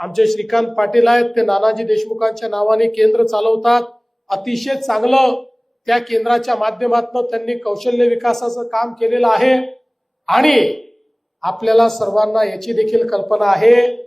आमचे श्रीकांत पाटील आहेत ते नानाजी देशमुखांच्या नावाने केंद्र चालवतात. अतिशय चांगलं त्या केंद्राच्या माध्यमातून त्यांनी कौशल्य विकासाचं काम केलेलं आहे. आणि आपल्याला सर्वांना याची देखील कल्पना आहे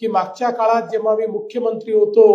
की मागच्या काळात जेव्हा मी मुख्यमंत्री होतो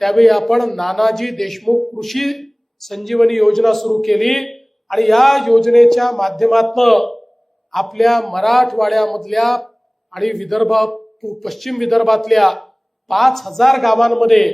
त्यावेळी आपण नानाजी देशमुख कृषी संजीवनी योजना सुरू केली. आणि या योजनेच्या माध्यमातून आपल्या मराठवाड्यामधल्या आणि विदर्भ पश्चिम विदर्भातल्या पाच हजार गावांमध्ये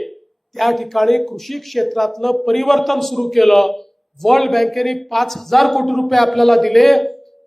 त्या ठिकाणी कृषी क्षेत्रातलं परिवर्तन सुरू केलं. वर्ल्ड बँकेने पाच हजार कोटी रुपये आपल्याला दिले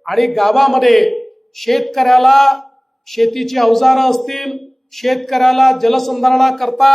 आणि गावामध्ये शेतकऱ्याला शेतीची अवजारं असतील शेतकऱ्याला जलसंधारणा करता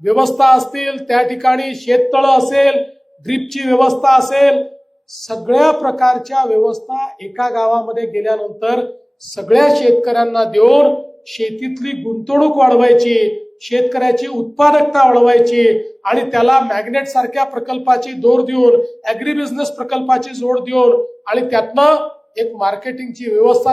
व्यवस्था असतील त्या ठिकाणी शेततळ असेल ड्रीपची व्यवस्था असेल सगळ्या प्रकारच्या व्यवस्था एका गावामध्ये गेल्यानंतर सगळ्या शेतकऱ्यांना देऊन शेतीतली गुंतवणूक वाढवायची शेतकऱ्याची उत्पादकता वाढवायची आणि त्याला मॅग्नेट सारख्या प्रकल्पाची जोड देऊन अॅग्री बिझनेस प्रकल्पाची जोड देऊन आणि त्यातनं एक मार्केटिंगची व्यवस्था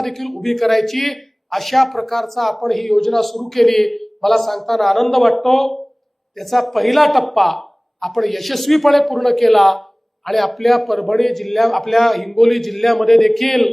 देखील उभी करायची. अशा प्रकारचा आपण ही योजना सुरू केली. मला सांगताना आनंद वाटतो. त्याचा पहिला टप्पा आपण यशस्वीपणे पूर्ण केला आणि आपल्या परभणी जिल्ह्या आपल्या हिंगोली जिल्ह्यामध्ये देखील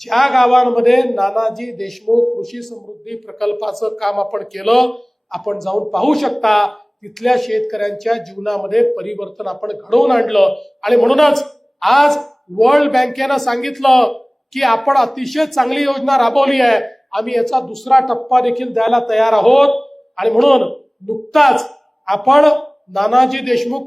ज्या गावांमध्ये नानाजी देशमुख कृषी समृद्धी प्रकल्पाचं काम आपण केलं आपण जाऊन पाहू शकता तिथल्या शेतकऱ्यांच्या जीवनामध्ये परिवर्तन आपण घडवून आणलं. आणि म्हणूनच आज वर्ल्ड बँकेनं सांगितलं की आपण अतिशय चांगली योजना राबवली आहे. आम्ही याचा दुसरा टप्पा देखील द्यायला तयार आहोत. आणि म्हणून नुकताच आपण नानाजी देशमुख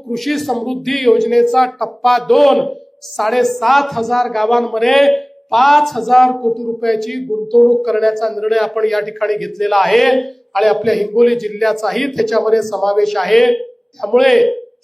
कृषी समृद्धी योजनेचा टप्पा दोन साडेसात हजार गावांमध्ये पाच हजार कोटी रुपयाची गुंतवणूक करण्याचा निर्णय आपण या ठिकाणी घेतलेला आहे. आणि आपल्या हिंगोली जिल्ह्याचाही त्याच्यामध्ये समावेश आहे. त्यामुळे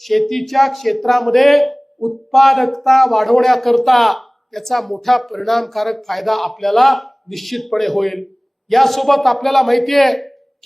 शेतीच्या क्षेत्रामध्ये उत्पादकता वाढवण्याकरता त्याचा मोठा परिणामकारक फायदा आपल्याला निश्चितपणे होईल. यासोबत आपल्याला माहिती आहे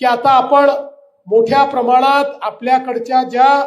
की आता आपण मोठ्या प्रमाणात आपल्याकडच्या ज्या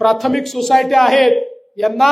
प्राथमिक सोसायट्या आहेत यांना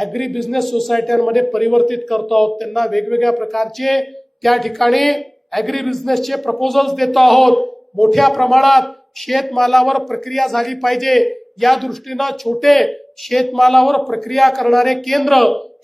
ॲग्री बिझनेस सोसायट्यांमध्ये परिवर्तित करतो आहोत. त्यांना वेगवेगळ्या प्रकारचे त्या ठिकाणी ॲग्री बिझनेसचे प्रपोजल्स देतो आहोत. मोठ्या प्रमाणात शेतमालावर प्रक्रिया झाली पाहिजे. या दृष्टीनं छोटे शेतमालावर प्रक्रिया करणारे केंद्र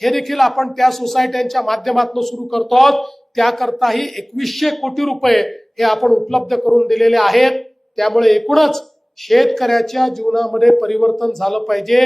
हे देखील आपण त्या सोसायट्यांच्या माध्यमातून सुरू करतो आहोत. त्याकरताही एकवीसशे कोटी रुपये हे आपण उपलब्ध करून दिलेले आहेत. त्यामुळे एकूणच शेतकऱ्याच्या जीवनामध्ये परिवर्तन झालं पाहिजे.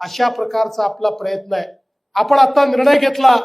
अशा प्रकारचा आपला प्रयत्न आहे. आपण आता निर्णय घेतला.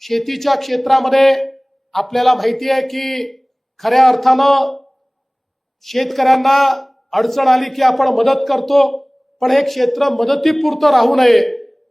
शेतीच्या क्षेत्रामध्ये आपल्याला माहिती आहे की खऱ्या अर्थानं शेतकऱ्यांना अडचण आली की आपण मदत करतो. पण हे क्षेत्र मदतीपुरतं राहू नये.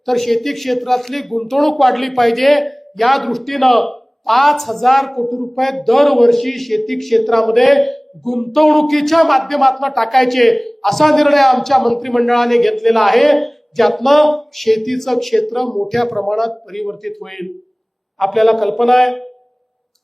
तर शेती क्षेत्रातली गुंतवणूक वाढली पाहिजे. या दृष्टीनं पाच हजार कोटी रुपये दरवर्षी शेती क्षेत्रामध्ये गुंतवणुकीच्या माध्यमातून टाकायचे असा निर्णय आमच्या मंत्रिमंडळाने घेतलेला आहे. ज्यातनं शेतीचं क्षेत्र मोठ्या प्रमाणात परिवर्तित होईल. आपल्याला कल्पना आहे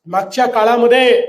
मागच्या काळामध्ये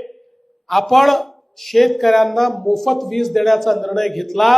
आपण शेतकऱ्यांना मोफत वीज देण्याचा निर्णय घेतला.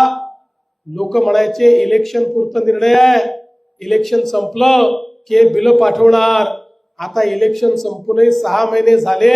लोक म्हणायचे इलेक्शन पुरतं निर्णय आहे. इलेक्शन संपलं की बिल पाठवणार. आता इलेक्शन संपूनही सहा महिने झाले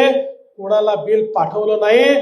कोणाला बिल पाठवलं नाही.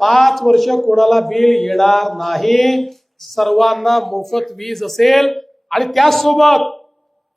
पाच वर्ष कोणाला बिल येणार नाही. सर्वांना मोफत वीज असेल आणि त्यासोबत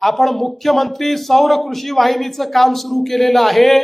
आपण मुख्यमंत्री सौर कृषी वाहिनीचं काम सुरू केलेलं आहे.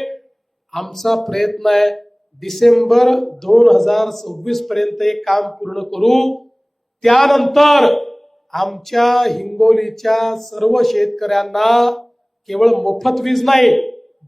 आमचा प्रयत्न आहे डिसेंबर दोन हजार सव्वीस पर्यंत हे काम पूर्ण करू. त्यानंतर आमच्या हिंगोलीच्या सर्व शेतकऱ्यांना केवळ मोफत वीज नाही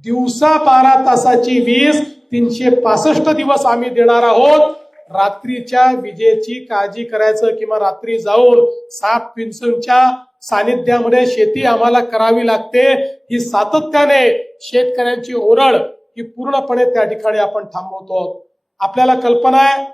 दिवसा बारा तासाची वीज तीनशे पासष्ट दिवस आम्ही देणार आहोत. रात्रीच्या विजेची काळजी करायचं किंवा रात्री जाऊन साप पिंचच्या सानिध्यामध्ये शेती आम्हाला करावी लागते ही सातत्याने शेतकऱ्यांची ओरड ही पूर्णपणे त्या ठिकाणी आपण थांबवतो आपल्याला कल्पना आहे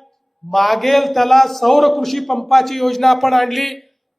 मागेल त्याला सौर कृषी पंपाची योजना आपण आणली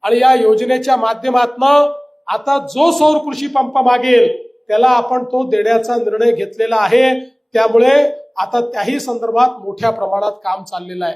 आणि या योजनेच्या माध्यमातून आता जो सौर कृषी पंप मागेल त्याला आपण तो देण्याचा निर्णय घेतलेला आहे. त्यामुळे आता त्याही संदर्भात मोठ्या प्रमाणात काम चाललेलं आहे.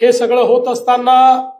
हे सगळं होत असताना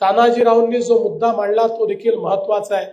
तानाजीरावांनी जो मुद्दा मांडला तो देखील महत्त्वाचा आहे.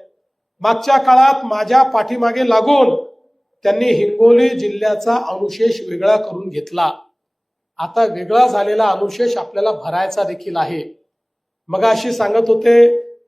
मागच्या काळात माझ्या पाठीमागे लागून त्यांनी हिंगोली जिल्ह्याचा अनुशेष वेगळा करून घेतला. आता वेगळा झालेला अनुशेष आपल्याला भरायचा देखील आहे. मग अशी सांगत होते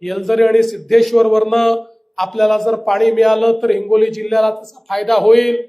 येलदरी आणि सिद्धेश्वर वरनं आपल्याला जर पाणी मिळालं तर हिंगोली जिल्ह्याला त्याचा फायदा होईल.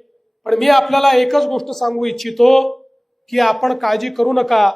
पण मी आपल्याला एकच गोष्ट सांगू इच्छितो की आपण काळजी करू नका.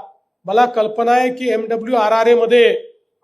मला कल्पना आहे की एमडब्ल्यू आर आर ए मध्ये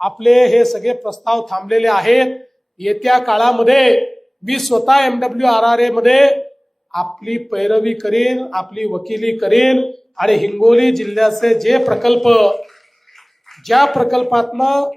आपले हे सगळे प्रस्ताव थांबलेले आहेत. येत्या काळामध्ये मी स्वतः एमडब्ल्यू आर आर ए मध्ये आपली पैरवी करीन आपली वकिली करीन आणि हिंगोली जिल्ह्याचे जे प्रकल्प ज्या प्रकल्पातनं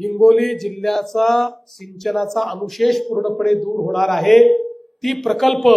हिंगोली जिल्ह्याचा सिंचनाचा अनुशेष पूर्णपणे दूर होणार आहे ती प्रकल्प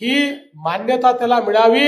ही मान्यता त्याला मिळावी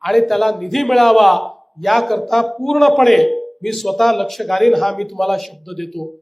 आणि त्याला निधी मिळावा याकरता पूर्णपणे मी स्वतः लक्ष घालीन हा मी तुम्हाला शब्द देतो.